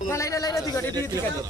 லைட்டா லைட்டா தூக்கி தூக்கி தூக்காது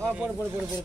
ஆ போடு போடு போடு போடு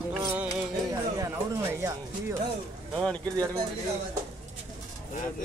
போடு ஐயா ஐயோ நிக்கிறது யாருமே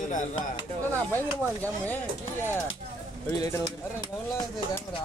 என்னண்ணா பயங்கரமா இருக்கு கேமு ஐயா கேமரா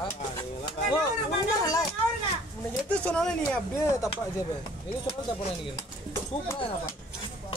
உன்னை எது சொன்னாலும் நீ அப்படியே தப்பா இது எது சொன்னாலும் தப்பா நினைக்கிறேன் சூப்பரா நான்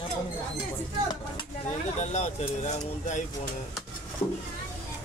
என் பொண்ணு வச்சிருக்கிறேன் ஐபோனு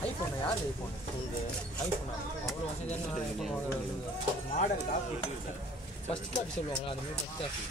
ஐபோன் யார் ஐபோன்? உந்து ஐபோனா? அவ்வளோ வசதியான வாங்குறது மாடல் காப்பி ஃபர்ஸ்ட் காப்பி சொல்லுவாங்க அந்த மாதிரி ஃபர்ஸ்ட் காப்பி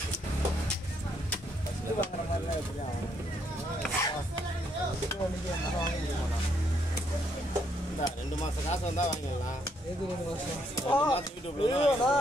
ஃபர்ஸ்ட் வாங்குற மாதிரிலாம் எப்படி ஃபர்ஸ்ட் வண்டிக்கு என்னால் வாங்க முடியுமாண்ணா இந்தா, ரெண்டு மாசம் காசு வந்தா வாங்கிடலாம். எது ரெண்டு மாசம்?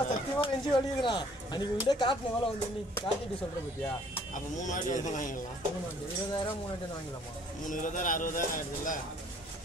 சத்தியமா நெஞ்சு வலிக்குதுண்ணா அன்னைக்கு உங்ககிட்ட காட்டின வேலை வந்து நீ காட்டிட்டு சொல்ற பத்தியா? அப்ப மூணு வாட்டி வாங்கிடலாம். மூணு வண்டி இருபதாயிரம் மூணு வண்டி வாங்கிடலாமா? மூணு இருபதாயிரம் அறுபதாயிரம் ஆயிடுச்சுல்ல?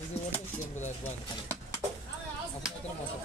இது ஒரு லட்சத்தி எண்பதாயிரம் ரூபாய் இருந்துச்சு அப்புறம் எத்தனை மாதம்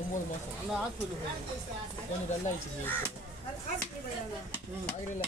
ஒம்பது மாதம் அந்த ஹாஸ்பிட்டல் கொஞ்சம் டல் ஆயிடுச்சு ஆகிரல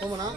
போமண்ணா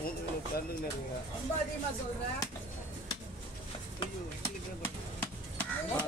ஊந்துக்கின்னு பிறந்துக்கின்னு இருக்குங்க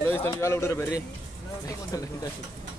லோகேஷ் தம்பி வேலை விடுற பேரு எடுக்கலண்ணா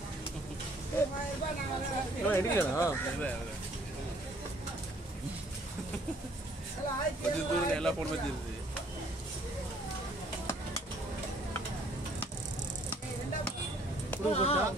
கொஞ்சம் தூரம் எல்லா போன் வச்சிருது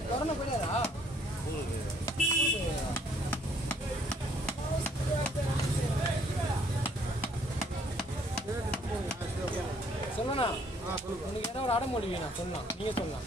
சொல்லணா போயிடாரா உனக்கு ஏதாவது ஒரு அடமொழி வேணாம் சொல்லலாம் நீங்க சொல்லலாம்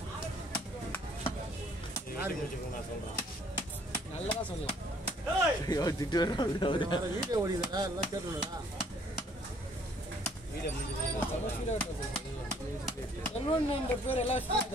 நான் சொல்றேன் சொல்லலாம் ஐயோ திட்டு வீடியோ ஓடிதா எல்லாம் கேட்டுடா வீடியோ பேர் எல்லாம் ஸ்வீட்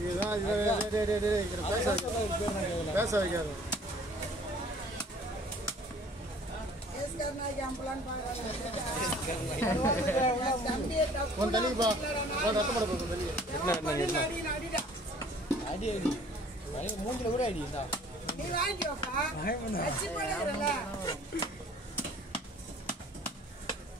இதுதான் பேச பேச வைக்காது உன் தள்ளிப்பா உன் ரத்தம் பட போகுது தள்ளி என்ன என்ன என்ன அடி அடி மூஞ்சில கூட அடி இந்தா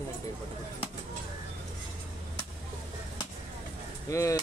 மட்டும் பட்டு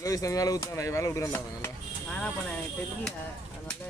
லோகேஷ் தம்பி வேலை ஊத்துறான் வேலை விடுறான்டா நல்லா. நான் என்ன பண்ணேன் எனக்கு தெரியல அதனால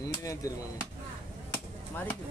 இந்தியன் தெரியுமா மறிக்கு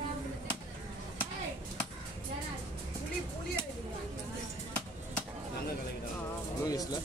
நல்ல கலைக்கிறான் லோகேஷ்ல?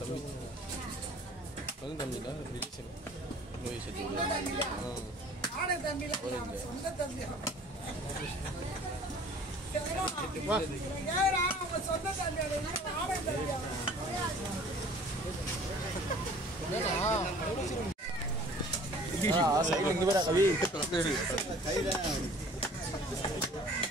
தம்பி. அது தம்பிடா ரிலேஷன். லோகேஷ் ஆ. இங்க வரா கவி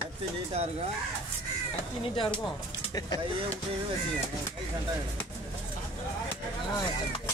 கத்தி நீட்டா இருக்கும் கத்தி நீட்டா இருக்கும் கையே விட்டு வச்சுக்கோங்க கை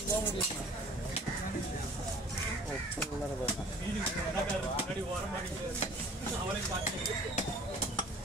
போக முடியும்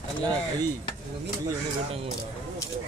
நல்லா கவி கவி வந்து போட்டாங்க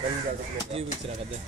கதை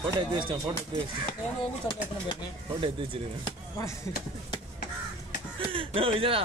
ஃபோட்டோ எடுத்து வச்சிட்டேன் ஃபோட்டோ எடுத்து வச்சிட்டேன். ஃபோட்டோ எடுத்து வச்சிருக்கேன். விஜயா.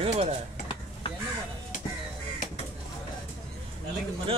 எங்க போற?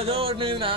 ஏதோ ஒண்ணுண்ணா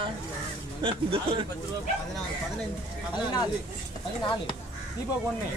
பதினாலு பதினாலு. தீபக் ஒன்று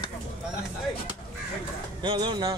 ஏதோ ஒண்ணா.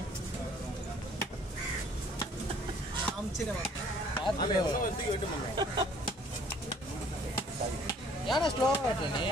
ஏன்னா ஸ்லோவாக வெட்டுற நீ?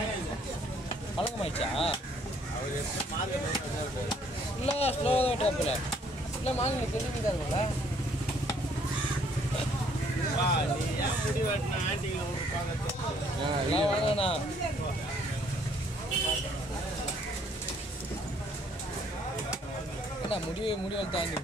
பழக்கமாயிடுச்சா? இல்லை ஸ்லோவாக தான் வெட்டுறாப்புல இல்லை மாங்க தெரிஞ்சு தருவோம்ல இருக்கும்ல நீ வேணாண்ணா என்ன முடி முடி வந்து தாண்டி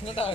என்னடா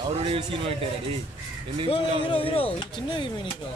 அவருடைய சீன் வாங்கிட்டாரு சின்ன மீன் ஹீரோ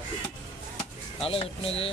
தலை வெட்டினது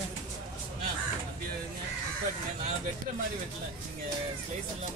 நான் வெட்டுற மாதிரி வெட்டல. நீங்க ஸ்லைஸ் எல்லாம்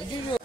ஐயோ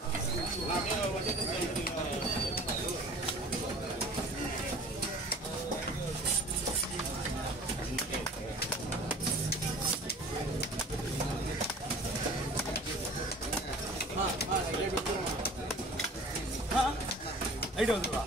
லைட் வந்துருவா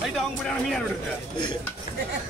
லைட் அவங்க முடியாத மீன் விடுறது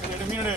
மீன் பெரிய மீன் நான் ஒரே photo அப்படியே இருடா வரட்டா பெரிய மீன் பெரிய மீன் இது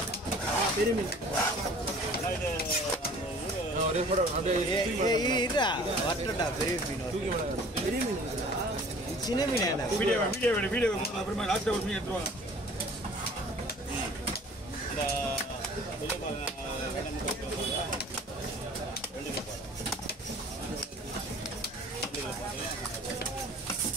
சின்ன மீன் என்ன வீடியோ வீடியோ வீடியோ அப்புறமா லாஸ்ட்டாக ஒரு மீன் எடுத்துருவாங்க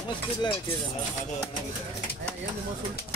ஹாஸ்பிட்டலில் வச்சிருந்தாங்க மீன் மீன்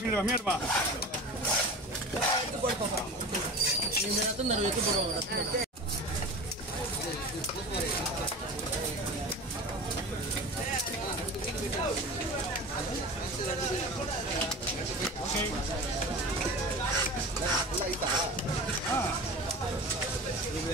மீடுவா மீடுவா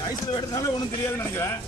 ஐஸில் வெட்டினாலே ஒன்றும் தெரியாதுன்னு நினைக்கிறேன்.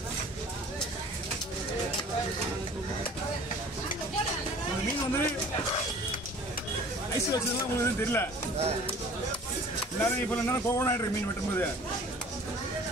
மீன் வந்து ஐஸ் வச்சதுலாம் உங்களுக்கு எதுவும் தெரியல. எல்லாரும் இப்போ என்ன கோவம் ஆயிட்டு மீன் வெட்டும்போது.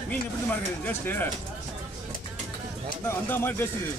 மீன் எப்படி மாதிரி டேஸ்ட்டு அந்த அந்த மாதிரி டேஸ்ட் இது.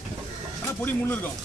ஆனால் பொடி முள்ளு இருக்கும்.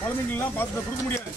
குழந்தைங்களாம் பார்த்து கொடுக்க முடியாது.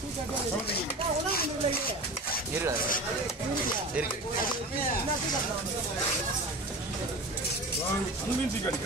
குழந்தைங்களுக்கு மீன் சீக்கிரம்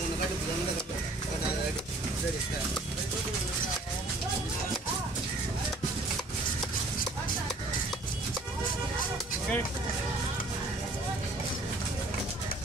அடிக்கா ஓகே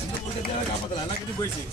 இந்த எல்லாம் போயிடுச்சு.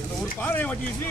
இந்த ஒரு பாறையை வட்டிட்டு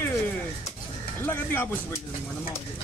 எல்லா கத்தியும் ஆப்போசிட் போயிடுச்சு நம்ம நம்ம வந்து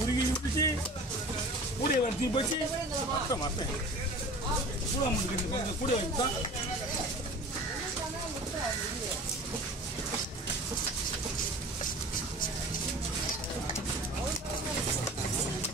உருகி விட்டுச்சு கூடைய வச்சு போச்சு மொத்தம் மொத்தம் கூட முடிஞ்சு கூடைய வச்சு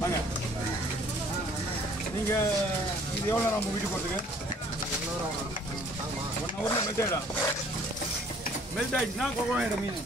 வாங்க நீங்கள் இது எவ்வளோ நேரம் உங்க வீட்டுக்கு போகிறதுக்கு ஒன் ஹவரில் மெல்ட் ஆகிடும் மெல்ட் ஆகிடுச்சுன்னா குழம்பு ஆகிடும் மீன்